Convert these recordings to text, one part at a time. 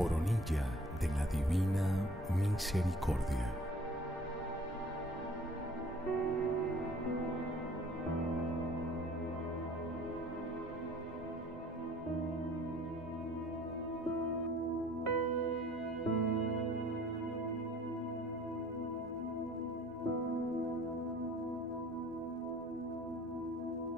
coronilla de la divina misericordia.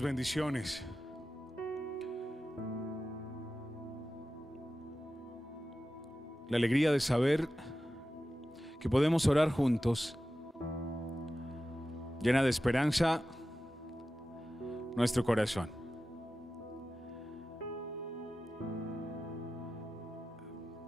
Bendiciones. La alegría de saber que podemos orar juntos, llena de esperanza nuestro corazón.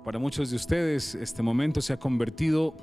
Para muchos de ustedes este momento se ha convertido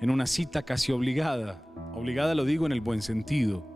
en una cita casi obligada. Obligada lo digo en el buen sentido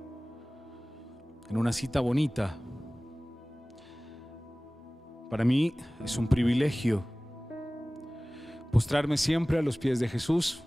en una cita bonita. Para mí es un privilegio postrarme siempre a los pies de Jesús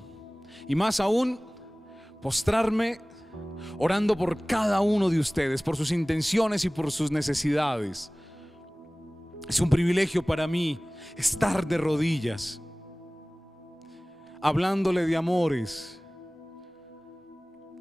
y más aún postrarme orando por cada uno de ustedes, por sus intenciones y por sus necesidades. Es un privilegio para mí estar de rodillas, hablándole de amores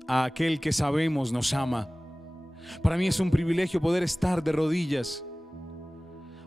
a aquel que sabemos nos ama para mí es un privilegio poder estar de rodillas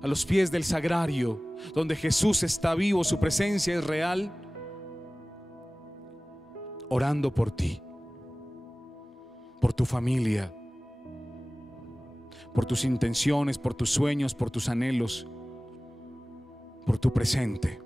a los pies del sagrario, donde Jesús está vivo, su presencia es real, orando por ti, por tu familia, por tus intenciones, por tus sueños, por tus anhelos, por tu presente.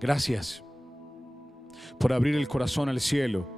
Gracias por abrir el corazón al cielo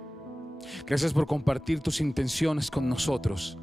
Gracias por compartir tus intenciones con nosotros.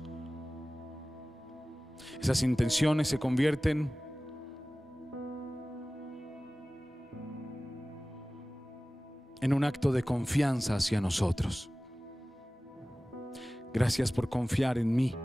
Esas intenciones se convierten en un acto de confianza hacia nosotros. Gracias por confiar en mí.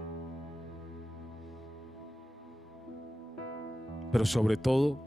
Pero sobre todo,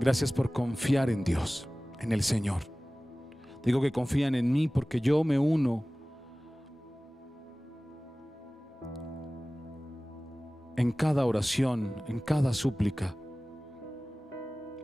gracias por confiar en Dios, en el Señor. Digo que confían en mí porque yo me uno en cada oración, en cada súplica,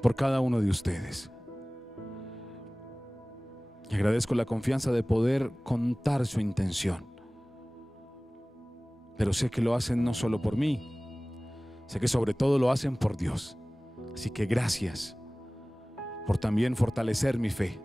por cada uno de ustedes. Y agradezco la confianza de poder contar su intención. Pero sé que lo hacen no solo por mí, sé que sobre todo lo hacen por Dios. Así que gracias por también fortalecer mi fe.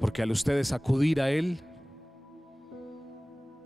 Porque al ustedes acudir a Él,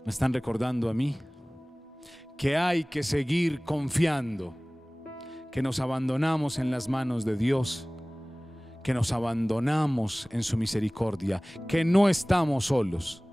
me están recordando a mí que hay que seguir confiando, que nos abandonamos en las manos de Dios, que nos abandonamos en su misericordia, que no estamos solos,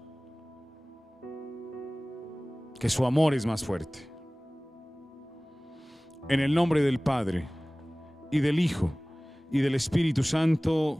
que su amor es más fuerte. En el nombre del Padre y del Hijo y del Espíritu Santo,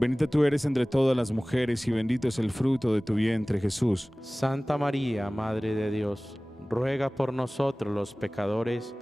Bendita tú eres entre todas las mujeres y bendito es el fruto de tu vientre Jesús. Santa María, Madre de Dios, ruega por nosotros los pecadores,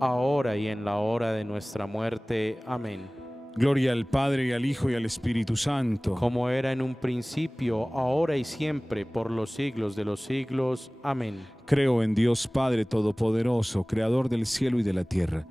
ahora y en la hora de nuestra muerte. Amén. Gloria al Padre y al Hijo y al Espíritu Santo. Como era en un principio, ahora y siempre, por los siglos de los siglos. Amén. Creo en Dios Padre Todopoderoso, Creador del cielo y de la tierra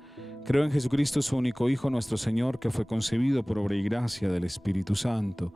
Creo en Jesucristo, su único Hijo, nuestro Señor, que fue concebido por obra y gracia del Espíritu Santo.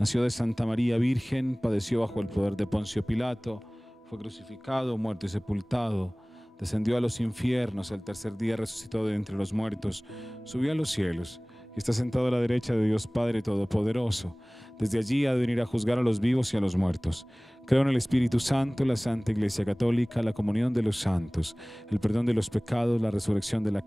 Nació de Santa María Virgen, padeció bajo el poder de Poncio Pilato, fue crucificado, muerto y sepultado, descendió a los infiernos, el tercer día resucitó de entre los muertos, subió a los cielos y está sentado a la derecha de Dios Padre Todopoderoso. Desde allí ha de venir a juzgar a los vivos y a los muertos. Creo en el Espíritu Santo, la Santa Iglesia Católica, la comunión de los santos, el perdón de los pecados, la resurrección de la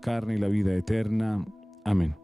carne y la vida eterna. Amén.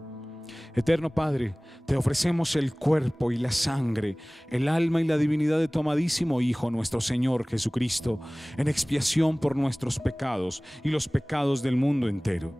Eterno Padre, te ofrecemos el cuerpo y la sangre, el alma y la divinidad de tu amadísimo Hijo, nuestro Señor Jesucristo, en expiación por nuestros pecados y los pecados del mundo entero.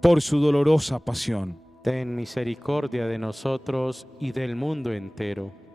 Por su dolorosa pasión, Ten misericordia de nosotros y del mundo entero.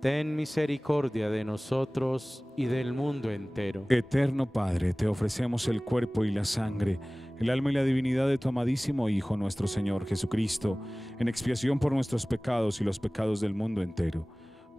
Ten misericordia de nosotros y del mundo entero. Eterno Padre, te ofrecemos el cuerpo y la sangre, el alma y la divinidad de tu amadísimo Hijo, nuestro Señor Jesucristo, en expiación por nuestros pecados y los pecados del mundo entero.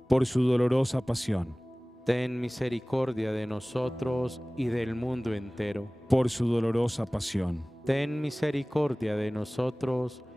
Por su dolorosa pasión, Ten misericordia de nosotros y del mundo entero. por su dolorosa pasión, Ten misericordia de nosotros y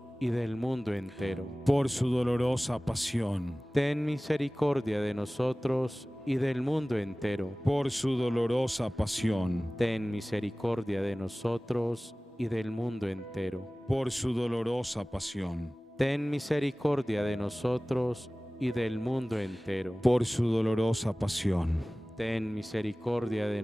y del mundo entero. por su dolorosa pasión, Ten misericordia de nosotros y del mundo entero. por su dolorosa pasión, Ten misericordia de nosotros y del mundo entero. por su dolorosa pasión. Ten misericordia de nosotros y del mundo entero. por su dolorosa pasión. Ten misericordia de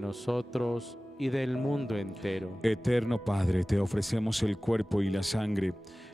nosotros y del mundo entero. Eterno Padre, te ofrecemos el cuerpo y la sangre,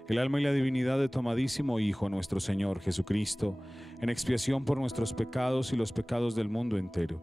el alma y la divinidad de tu amadísimo Hijo, nuestro Señor Jesucristo, en expiación por nuestros pecados y los pecados del mundo entero,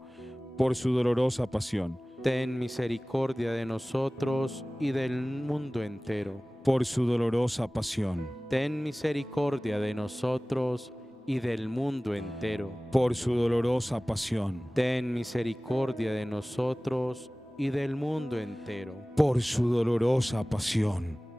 por su dolorosa pasión, Ten misericordia de nosotros y del mundo entero. por su dolorosa pasión, Ten misericordia de nosotros y del mundo entero. por su dolorosa pasión, Ten misericordia de nosotros y del mundo entero. por su dolorosa pasión,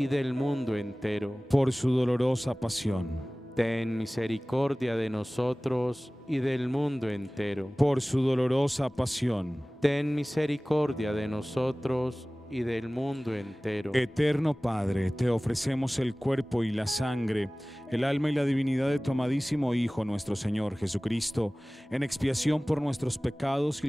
y del mundo entero. por su dolorosa pasión, Ten misericordia de nosotros y del mundo entero. por su dolorosa pasión. Ten misericordia de nosotros y del mundo entero. Eterno Padre, te ofrecemos el cuerpo y la sangre, el alma y la divinidad de tu amadísimo Hijo, nuestro Señor Jesucristo, en expiación por nuestros pecados y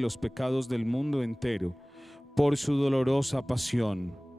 los pecados del mundo entero, por su dolorosa pasión,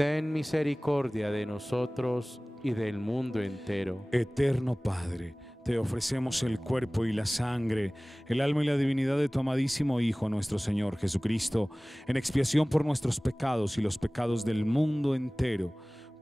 Ten misericordia de nosotros y del mundo entero. Eterno Padre, te ofrecemos el cuerpo y la sangre, el alma y la divinidad de tu amadísimo Hijo, nuestro Señor Jesucristo, en expiación por nuestros pecados y los pecados del mundo entero,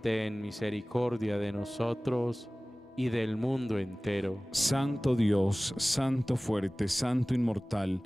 Ten misericordia de nosotros y del mundo entero. Santo Dios, Santo fuerte, Santo inmortal,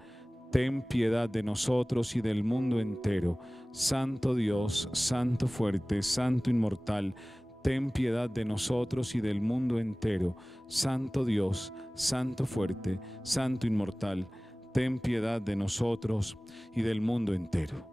ten piedad de nosotros y del mundo entero. Santo Dios, Santo fuerte, Santo inmortal, ten piedad de nosotros y del mundo entero. Santo Dios, Santo fuerte, Santo inmortal, ten piedad de nosotros y del mundo entero.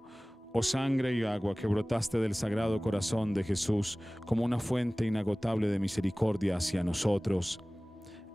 Oh sangre y agua que brotaste del sagrado corazón de Jesús como una fuente inagotable de misericordia hacia nosotros,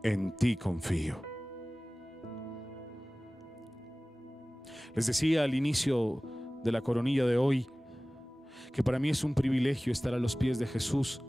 en ti confío. Les decía al inicio de la coronilla de hoy que para mí es un privilegio estar a los pies de Jesús.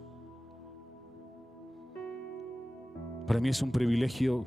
Para mí es un privilegio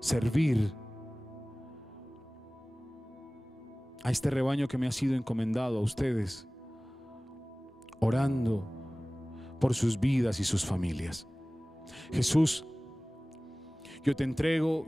servir a este rebaño que me ha sido encomendado a ustedes, orando por sus vidas y sus familias. Jesús, yo te entrego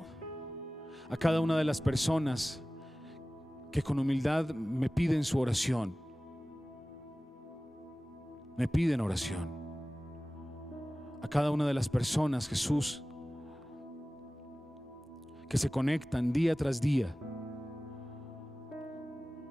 a cada una de las personas que con humildad me piden su oración. Me piden oración. A cada una de las personas, Jesús, que se conectan día tras día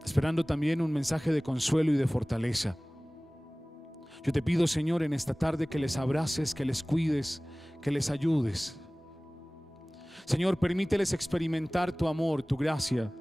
esperando también un mensaje de consuelo y de fortaleza. Yo te pido, Señor, en esta tarde que les abraces, que les cuides, que les ayudes. Señor, permíteles experimentar tu amor, tu gracia.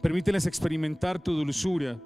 Permíteles experimentar tu dulzura,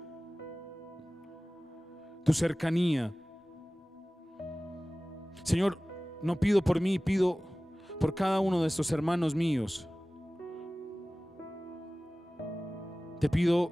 tu cercanía. Señor, no pido por mí, pido por cada uno de estos hermanos míos. Te pido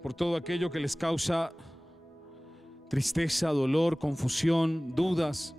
por todo aquello que les causa tristeza, dolor, confusión, dudas.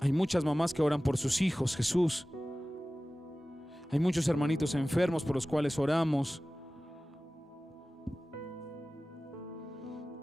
Hay muchas mamás que oran por sus hijos, Jesús. Hay muchos hermanitos enfermos por los cuales oramos.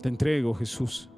Te entrego, Jesús,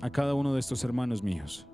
a cada uno de estos hermanos míos.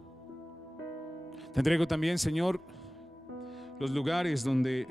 Te entrego también, Señor, los lugares donde,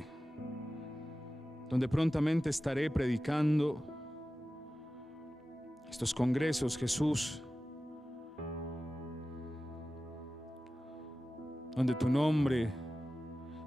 donde prontamente estaré predicando, estos congresos, Jesús, donde tu nombre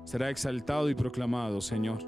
será exaltado y proclamado, Señor.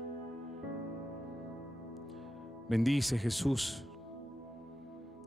Bendice, Jesús,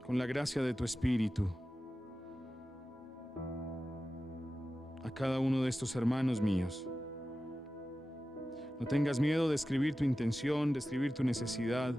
con la gracia de tu Espíritu, a cada uno de estos hermanos míos. No tengas miedo de escribir tu intención, de escribir tu necesidad.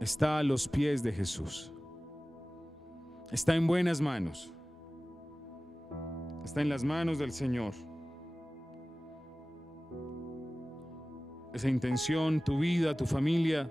Está a los pies de Jesús. Está en buenas manos. Está en las manos del Señor. Esa intención, tu vida, tu familia,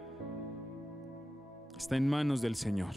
está en manos del Señor.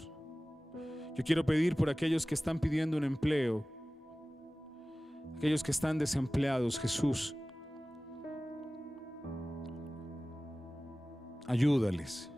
Yo quiero pedir por aquellos que están pidiendo un empleo, aquellos que están desempleados, Jesús. Ayúdales.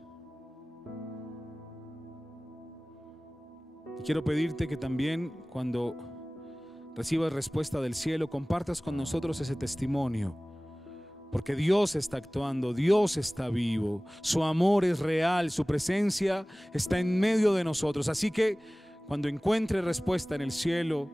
Y quiero pedirte que también cuando recibas respuesta del cielo, compartas con nosotros ese testimonio. Porque Dios está actuando, Dios está vivo, su amor es real, su presencia está en medio de nosotros. Así que cuando encuentre respuesta en el cielo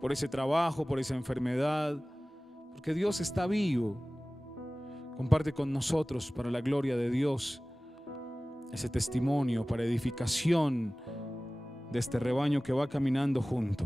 por ese trabajo, por esa enfermedad, porque Dios está vivo. Comparte con nosotros para la gloria de Dios ese testimonio para edificación de este rebaño que va caminando junto.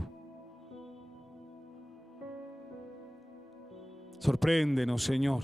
Sorpréndenos, Señor.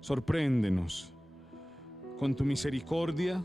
Sorpréndenos con tu misericordia.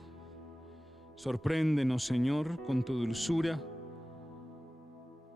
Sorpréndenos, Señor, con tu dulzura.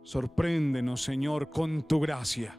Sorpréndenos, Señor, con tu gracia.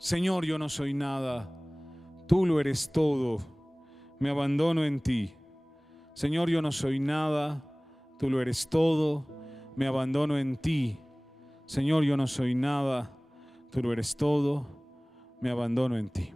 Señor, yo no soy nada. Tú lo eres todo. Me abandono en ti. Señor, yo no soy nada. Tú lo eres todo. Me abandono en ti. Señor, yo no soy nada. Tú lo eres todo. Me abandono en ti.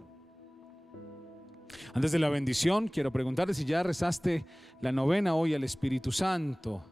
Antes de la bendición, quiero preguntarte si ya rezaste la novena hoy al Espíritu Santo.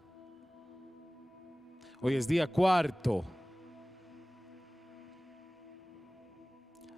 Hoy es día cuarto.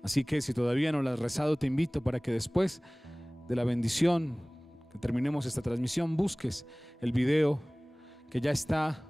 Así que si todavía no la has rezado, te invito para que después de la bendición, que terminemos esta transmisión, busques el video que ya está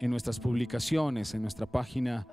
en nuestras publicaciones, en nuestra página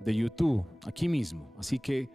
de YouTube, aquí mismo. Así que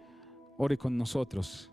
ore con nosotros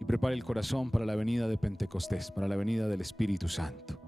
y prepare el corazón para la venida de Pentecostés, para la venida del Espíritu Santo.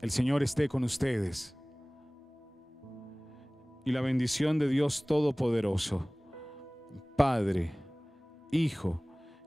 El Señor esté con ustedes. Y la bendición de Dios Todopoderoso, Padre, Hijo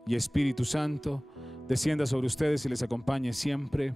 y Espíritu Santo, descienda sobre ustedes y les acompañe siempre,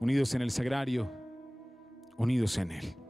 unidos en el sagrario, unidos en Él.